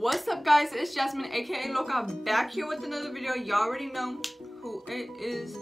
What's up guys, it's Jasmine aka Loca back here with another video. Y'all already know who it is.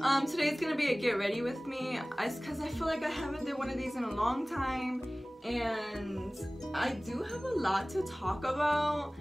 Um, today's gonna be a get ready with me. It's cause I feel like I haven't did one of these in a long time and I do have a lot to talk about.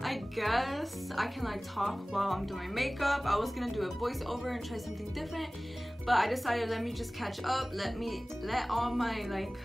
I guess I can like talk while I'm doing makeup. I was gonna do a voiceover and try something different, but I decided let me just catch up. Let me let all my like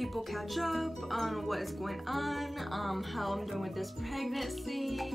people catch up on what is going on, um, how I'm doing with this pregnancy,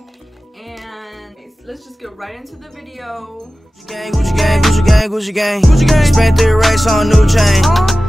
and let's just get right into the video. Gucci gang, Gucci gang, Gucci gang, Gucci gang, Gucci gang. Spent three racks on new chain.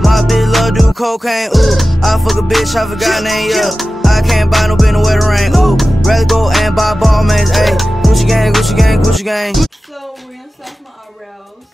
My bitch love do cocaine. Ooh, I fuck a bitch, I forgot name. Yeah, I can't buy no bitch no wedding ring. Ooh, rather go and buy Balmains. Hey, Gucci gang, Gucci gang, Gucci gang. So we're gonna start my eyebrows.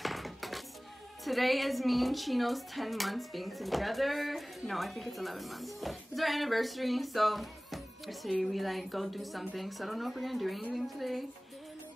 Today is me and Chino's 10 months being together. No, I think it's 11 months. It's our anniversary, so anniversary we like go do something. So I don't know if we're gonna do anything today.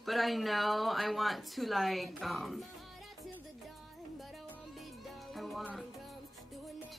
But I know I want to like, um, I want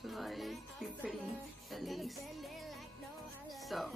to like be pretty at least. So.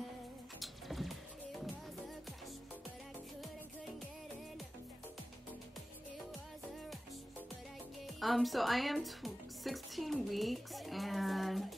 Um, so I am 16 weeks and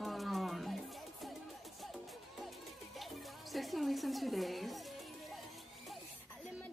um, 16 weeks and two days.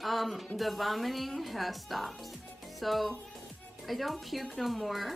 Um, the vomiting has stopped. So I don't puke no more.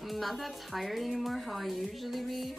I'm not that tired anymore how I usually be.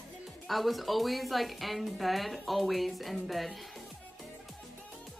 I was always like in bed, always in bed.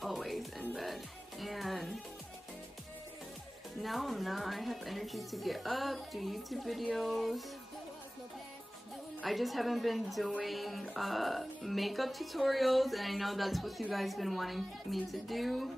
Always in bed. And now I'm not. I have energy to get up, do YouTube videos. I just haven't been doing uh, makeup tutorials and I know that's what you guys been wanting me to do.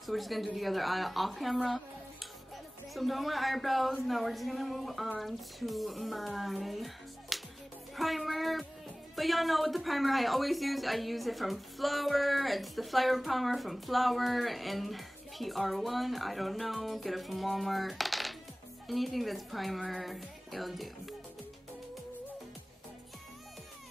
So we're just gonna do the other eye off camera. So I'm done with my eyebrows. Now we're just gonna move on to my primer. But y'all know what the primer I always use. I use it from Flower. It's the Flower Primer from Flower and PR1, I don't know, get it from Walmart. Anything that's primer, it'll do.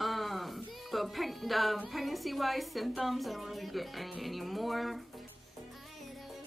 Um, but preg um, pregnancy-wise symptoms, I don't really get any anymore.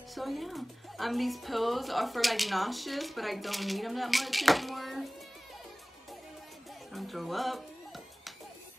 So yeah, um, these pills are for like nauseous, but I don't need them that much anymore. I don't throw up,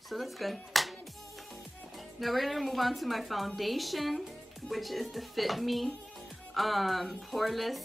so that's good. Now we're gonna move on to my foundation, which is the Fit Me um, Poreless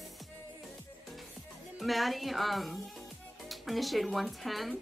Matte um, in the shade 110.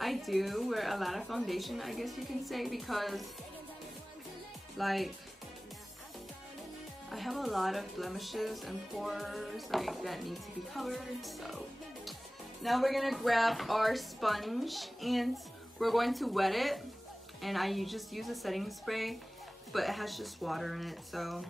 I do wear a lot of foundation, I guess you can say, because like I have a lot of blemishes and pores like that need to be covered so. Now we're gonna grab our sponge and we're going to wet it and I just use a setting spray but it has just water in it so.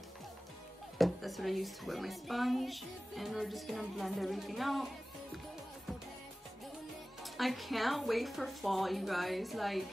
That's what I use to wet my sponge and we're just gonna blend everything out. I can't wait for fall you guys like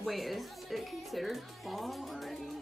wait is it considered fall already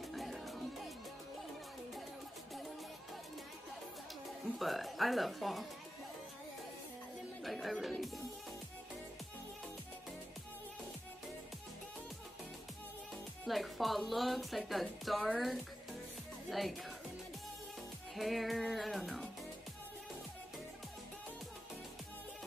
but I love fall. Like, I really do. Like, fall looks, like that dark, like, hair, I don't know.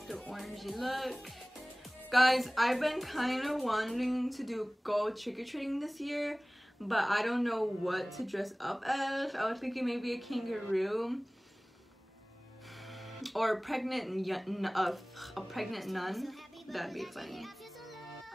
The orangey look. Guys, I've been kind of wanting to do go trick-or-treating this year, but I don't know what to dress up as. I was thinking maybe a kangaroo or pregnant uh, a pregnant nun. That'd be funny.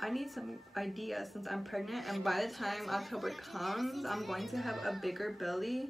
I need some ideas since I'm pregnant and by the time October comes, I'm going to have a bigger belly.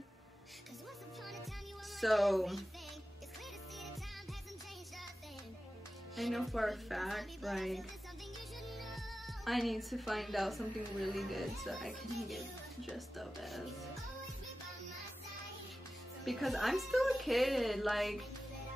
So, I know for a fact, like, I need to find out something really good so I can get dressed up as. Because I'm still a kid, like,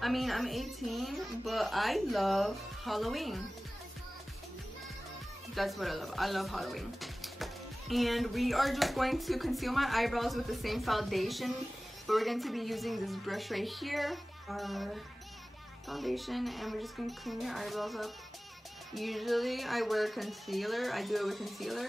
I mean, I'm 18, but I love Halloween. That's what I love. I love Halloween. And we are just going to conceal my eyebrows with the same foundation. But we're going to be using this brush right here. Our foundation. And we're just going to clean your eyebrows up. Usually I wear concealer. I do it with concealer.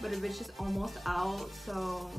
But if it's just almost out, so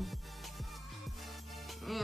yeah.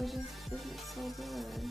Which is, isn't so good.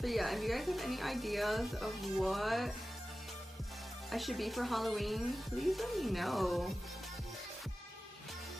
So yeah, if you guys have any ideas of what I should be for Halloween, please let me know.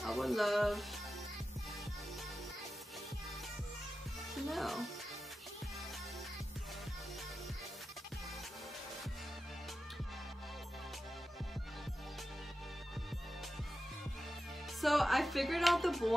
I would love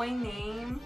boy name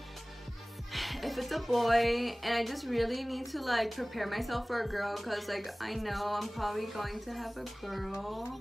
if it's a boy and I just really need to like prepare myself for a girl because like I know I'm probably going to have a girl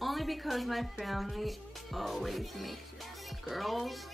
only because my family always makes girls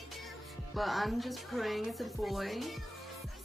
but I'm just praying it's a boy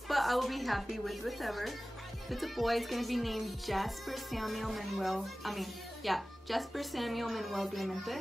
but I will be happy with whatever. If it's a boy it's gonna be named Jasper Samuel Manuel I mean yeah Jasper Samuel Manuel Clemente.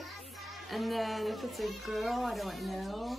And then if it's a girl I don't know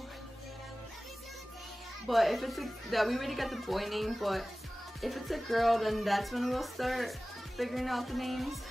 but if it's a, that we already got the boy name, but if it's a girl, then that's when we'll start figuring out the names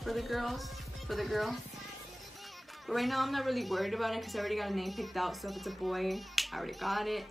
for the girls, for the girl. But right now I'm not really worried about it because I already got a name picked out. So if it's a boy, I already got it.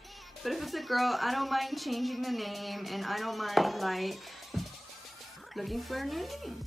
But if it's a girl, I don't mind changing the name and I don't mind like looking for a new name.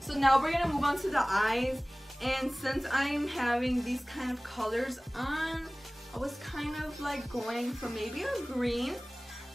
So now we're gonna move on to the eyes. And since I'm having these kind of colors on, I was kind of like going for maybe a green.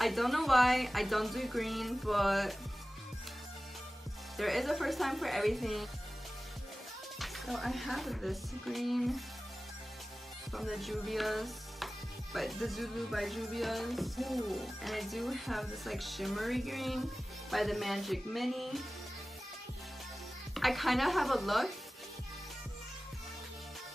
I don't know why I don't do green, but there is a first time for everything. So I have this green from the Juvia's, but the Zulu by Juvia's. Ooh. And I do have this like shimmery green by the Magic Mini. I kind of have a look.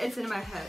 It's in my head.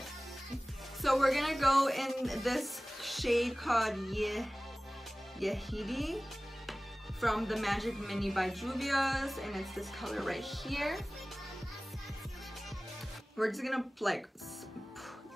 So we're gonna go in this shade called Ye Yehidi from the Magic Mini by Juvia's and it's this color right here. We're just gonna like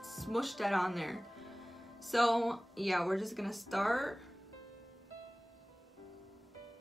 smush that on there. So yeah, we're just gonna start.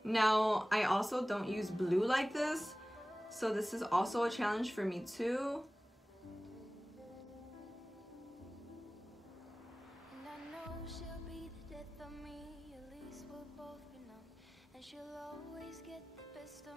Now, I also don't use blue like this, so this is also a challenge for me too.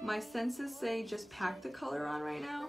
My senses say just pack the color on right now.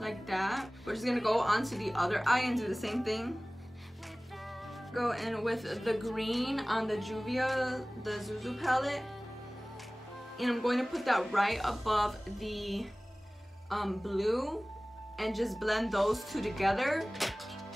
Like that. We're just gonna go on to the other eye and do the same thing. Go in with the green on the Juvia, the Zulu palette and I'm going to put that right above the um, blue and just blend those two together.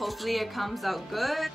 Hopefully it comes out good.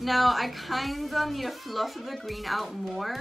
Now I kinda need to fluff the green out more.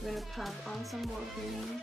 I'm gonna pop on some more green.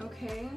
Okay.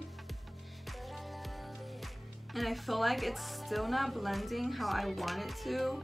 And I feel like it's still not blending how I want it to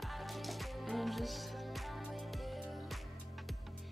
just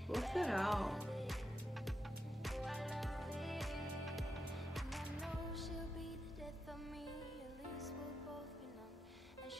work that out.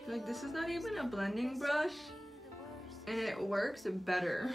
Like this is not even a blending brush and it works better.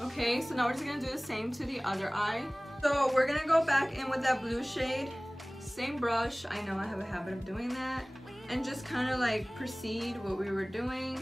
Okay, so now we're just gonna do the same to the other eye. So we're gonna go back in with that blue shade. Same brush, I know I have a habit of doing that. And just kind of like proceed what we were doing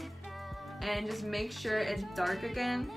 and just make sure it's dark again.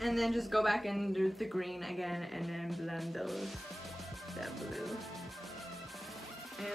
And then just go back and do the green again and then blend those, that blue.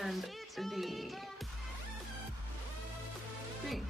And the green.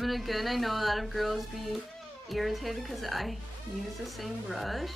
And again, I know a lot of girls be irritated because I use the same brush.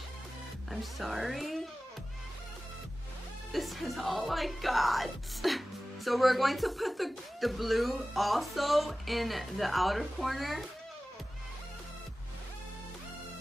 I'm sorry. This is all I got. so we're going to put the, the blue also in the outer corner.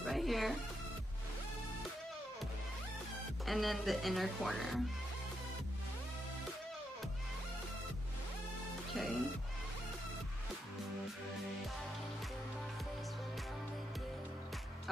Right here. And then the inner corner. Okay.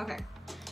Okay.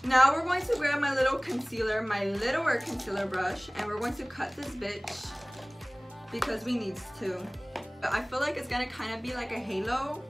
Now we're going to grab my little concealer, my littler concealer brush, and we're going to cut this bitch because we need to. I feel like it's gonna kind of be like a halo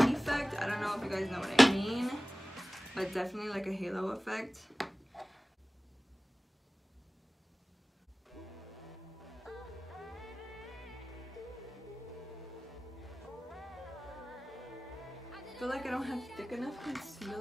effect. I don't know if you guys know what I mean, but definitely like a halo effect. I feel like I don't have thick enough concealer.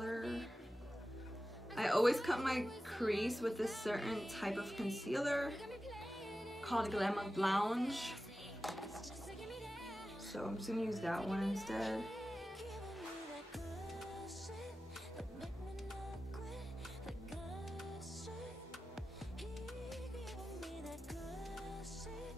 Always cut my crease with this certain type of concealer called Glamour Lounge. So I'm just gonna use that one instead.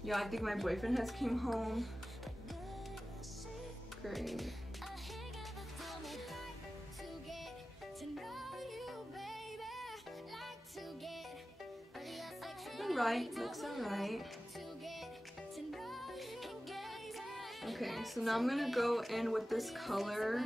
Yo, I think my boyfriend has came home. Great. So now I'm gonna go in with this color.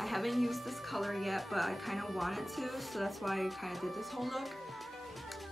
I haven't used this color yet, but I kind of wanted to, so that's why I kind of did this whole look.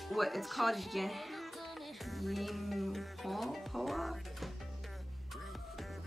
What it's called, Reem Hoa.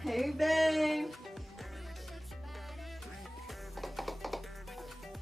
Hey, babe.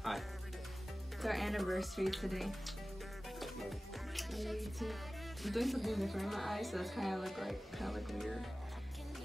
Hi. It's our anniversary today. I'm doing something different in my eyes, so that's kind of look like kind of look weird.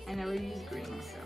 I never use green, so.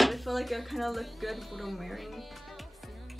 I feel like I kind of look good with what I'm wearing.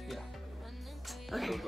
Yeah. Okay.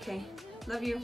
Okay. Love you.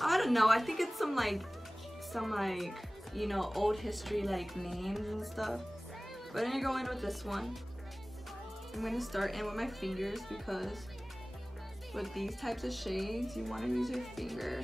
I don't know. I think it's some like, some like, you know, old history like names and stuff. But I'm gonna go in with this one. I'm gonna start in with my fingers because with these types of shades, you want to use your finger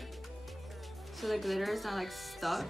so the glitter is not like stuck.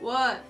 What?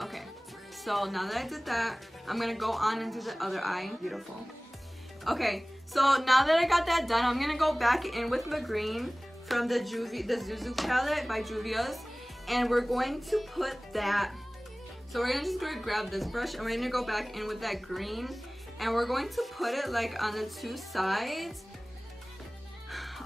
Okay, so now that I did that, I'm gonna go on do the other eye. Beautiful. Okay, so now that I got that done, I'm gonna go back in with my green from the Juvie, the Zulu palette by Juvia's. And we're going to put that, so we're gonna just to grab this brush and we're gonna go back in with that green. And we're going to put it like on the two sides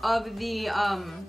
of the, um,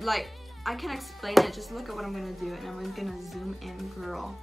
like, I can explain it, just look at what I'm gonna do and I'm gonna zoom in, girl.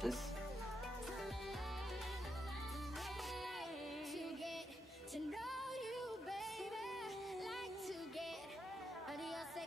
This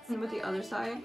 And with the other side.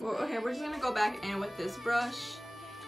Well, okay, we're just gonna go back in with this brush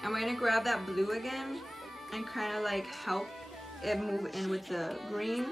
and we're gonna grab that blue again and kind of like help it move in with the green.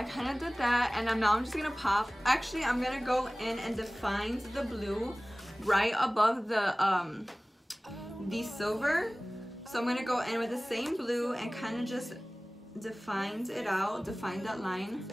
I kind of did that and I'm now I'm just to pop. Actually, I'm to go in and define the blue right above the um the silver. So I'm gonna go in with the same blue and kind of just defines it out, define that line.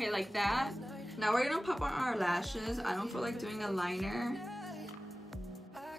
Okay, like that. Now we're gonna pop on our lashes. I don't feel like doing a liner.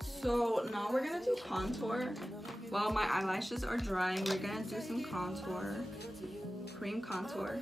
So now we're gonna do contour. While my eyelashes are drying, we're gonna do some contour. Cream contour.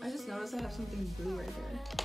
I just noticed I have something blue right there.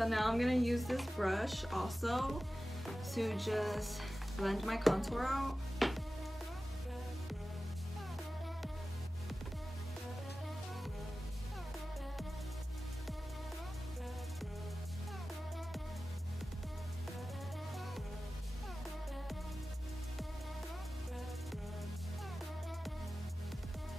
So now I'm gonna use this brush also to just blend my contour out.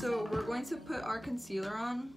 So we're going to put our concealer on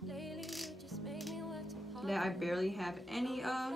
that I barely have any of.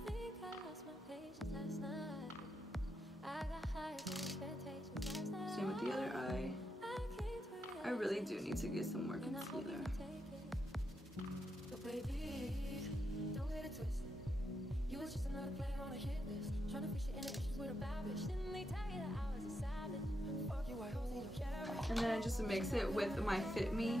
And then I just mix it with my Fit Me.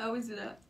I always do that.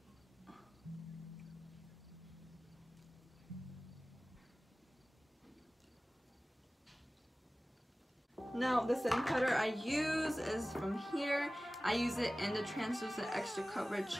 Now the setting powder I use is from here. I use it in the translucent extra coverage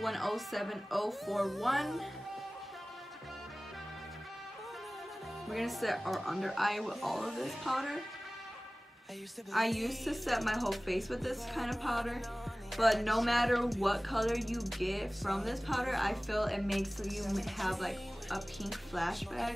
107041. We're gonna set our under eye with all of this powder. I used to set my whole face with this kind of powder but no matter what color you get from this powder, I feel it makes you have like a pink flashback.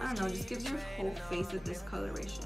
I don't know, just gives your whole face a discoloration.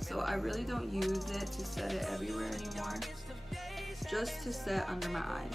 So I really don't use it to set it everywhere anymore. Just to set under my eyes.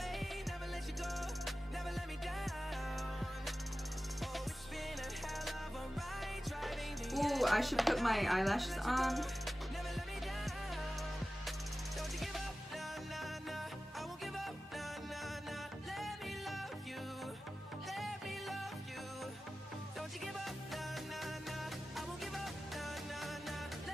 Ooh, I should put my eyelashes on.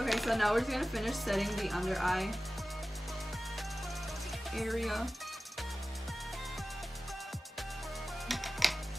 Okay, so now we're gonna finish setting the under eye area.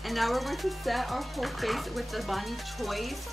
And now we're going to set our whole face with the Bonnie Choice.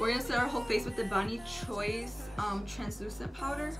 We're gonna set our whole face with the Bonnie Choice um, translucent powder.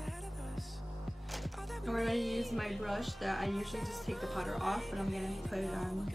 And we're gonna use my brush that I usually just take the powder off, but I'm gonna put it on,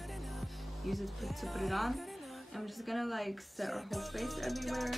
use it to put it on. Just gonna like set our whole face everywhere.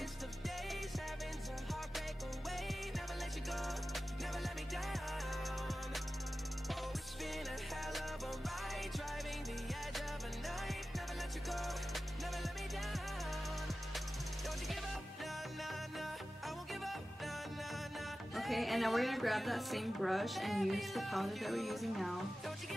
Okay, and now we're gonna grab that same brush and use the powder that we're using now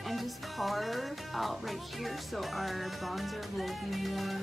and just carve out right here so our bronzer will be more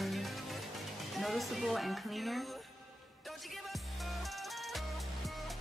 noticeable and cleaner.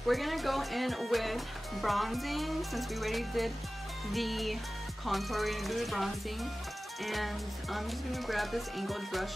we're gonna go in with bronzing since we already did the contour. We're gonna do the bronzing. And I'm just gonna grab this angled brush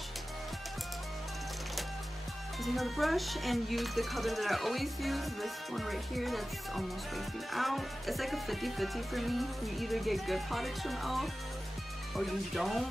using a brush and use the color that I always use, this one right here that's almost facing out. It's like a 50-50 for me. You either get good products from e.l.f. or you don't.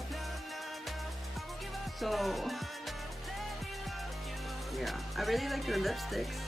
So, yeah, I really like their lipsticks.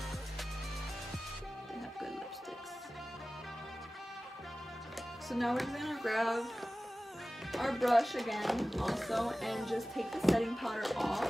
They have good lipsticks. So now we're gonna grab our brush again also and just take the setting powder off.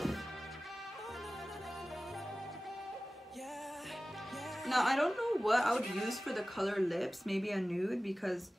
Now, I don't know what I would use for the color lips. Maybe a nude because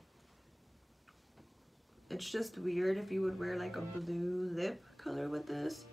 it's just weird if you would wear like a blue lip color with this.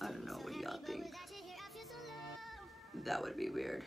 I don't know. What y'all think? That would be weird.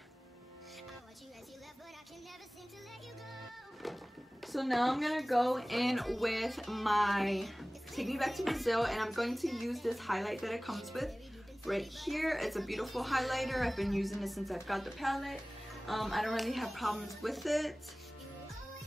So now I'm going to go in with my Take Me Back to Brazil and I'm going to use this highlight that it comes with right here. It's a beautiful highlighter. I've been using it since I've got the palette. Um, I don't really have problems with it.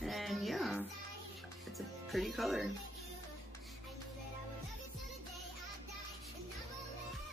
And yeah, it's a pretty color.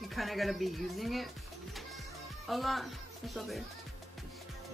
You kind of got to be using it a lot. What's up, babe?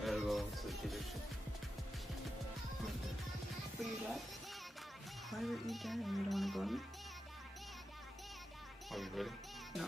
I gotta go to the dealership. What do you got? Why were you done? You don't want to go in? Are you ready? No.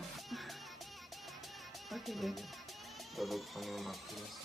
okay, babe. Double with my penis.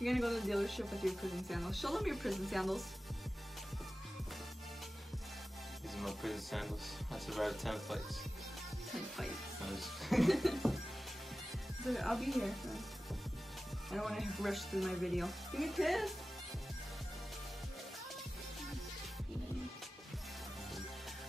You're gonna go to the dealership with your prison sandals. Show them your prison sandals. These are my prison sandals. I survived 10 fights. 10 fights. so I'll be here. I don't want to rush through my video. Give me pissed.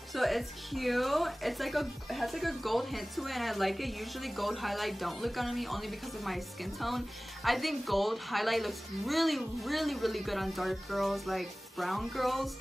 So it's cute. It's like a, it has like a gold hint to it and I like it. Usually gold highlight don't look good on me only because of my skin tone. I think gold highlight looks really, really, really good on dark girls, like brown girls.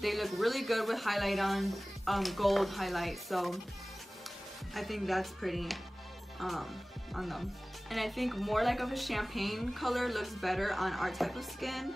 They look really good with highlight on um, gold highlight. So I think that's pretty um, on them. And I think more like of a champagne color looks better on our type of skin.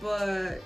But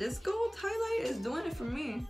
this gold highlight is doing it for me.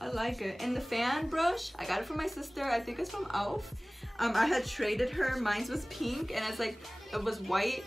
I like it. And the fan brush, I got it from my sister. I think it's from e.l.f. Um, I had traded her. Mine was pink and it's like, it was white,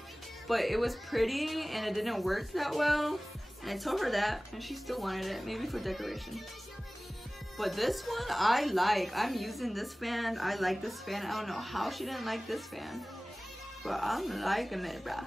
but it was pretty and it didn't work that well. And I told her that and she still wanted it, maybe for decoration. But this one I like. I'm using this fan. I like this fan. I don't know how she didn't like this fan. But I'm liking it, bruh.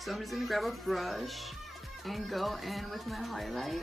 So I'm just gonna grab a brush and go in with my highlight.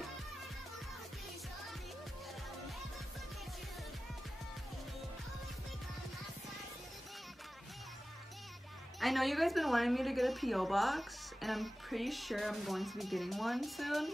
I know you guys been wanting me to get a P.O. box and I'm pretty sure I'm going to be getting one soon.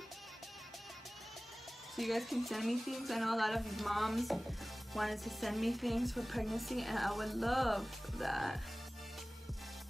So you guys can send me things. I know a lot of moms wanted to send me things for pregnancy and I would love that.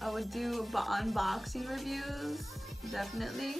I would do unboxing reviews, definitely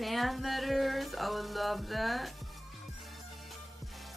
fan letters. I would love that.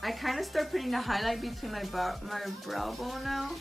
I kind of start putting the highlight between my, my brow bone now.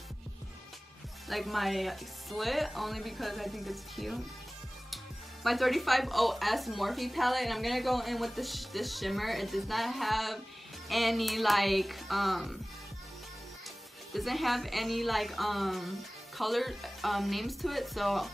Like my slit, only because I think it's cute. My 35OS Morphe palette, and I'm going to go in with this, this shimmer. It does not have any like, um, doesn't have any like, um, color um, names to it, so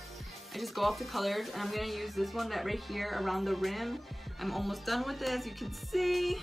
I just go off the colors and I'm to use this one that right here around the rim. I'm almost done with it as you can see.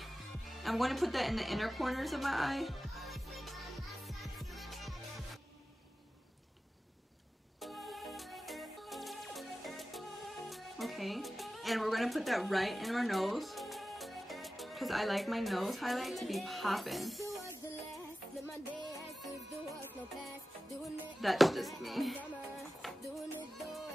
I'm going to put that in the inner corners of my eye. Okay, and we're to put that right in our nose because I like my nose highlight to be popping. That's just me.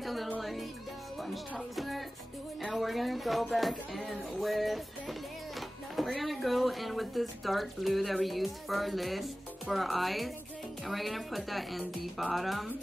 Like a little like sponge top to it. And we're gonna go back in with, we're gonna go in with this dark blue that we used for our lid, for our eyes. And we're gonna put that in the bottom.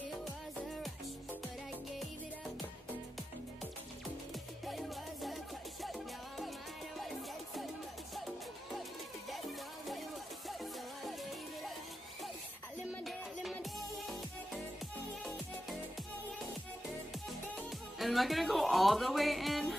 And I'm not gonna go all the way in.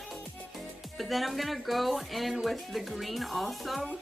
But then I'm gonna go in with the green also.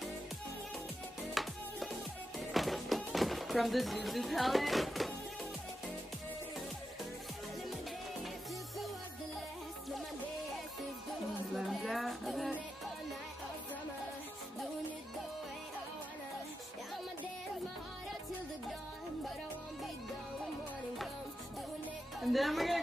From the Zulu palette.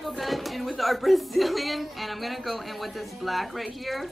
Go back in with our Brazilian and I'm gonna go in with this black right here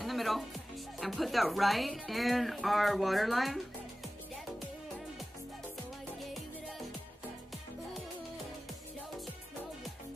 in the middle and put that right in our waterline.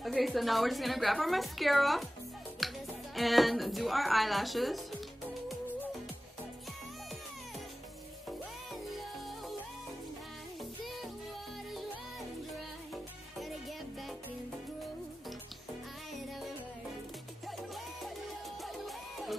Okay, so now we're just gonna grab our mascara and do our eyelashes.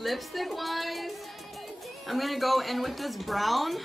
Lipstick wise, I'm gonna go in with this brown.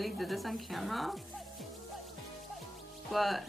Really did this on camera, but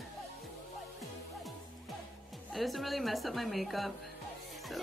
it doesn't really mess up my makeup. So.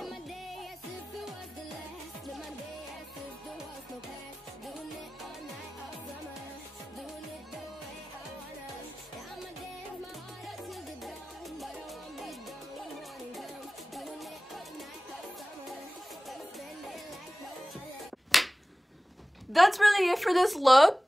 that's really it for this look.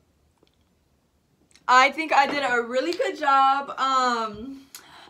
I think I did a really good job. Um,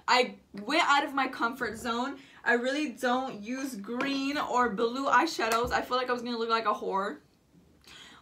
I went out of my comfort zone. I really don't use green or blue eyeshadows. I feel like I was gonna look like a whore.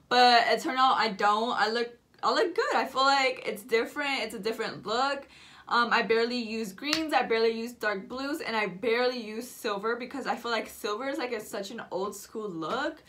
But it turned out I don't. I look I look good. I feel like it's different. It's a different look. Um, I barely use greens, I barely use dark blues, and I barely use silver because I feel like silver is like a, such an old school look.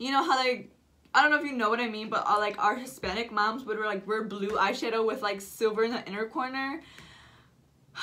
You know how like I don't know if you know what I mean, but uh, like our Hispanic moms would wear like wear blue eyeshadow with like silver in the inner corner.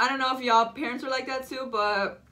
I don't know if y'all parents were like that too, but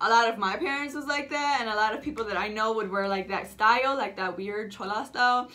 a lot of my parents was like that, and a lot of people that I know would wear like that style, like that weird chola style.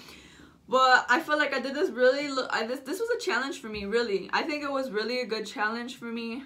But I feel like I did this really. I, this this was a challenge for me, really. I think it was really a good challenge for me,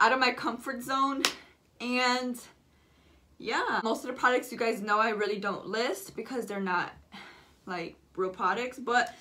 out of my comfort zone, and yeah most of the products you guys know I really don't list because they're not like real products but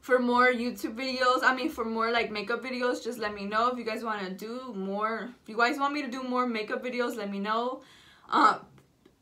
for more YouTube videos I mean for more like makeup videos just let me know. If you guys want to do more if you guys want me to do more makeup videos let me know. Uh,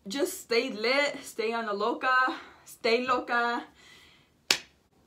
just stay lit stay on the loca stay loca.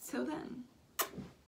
Till then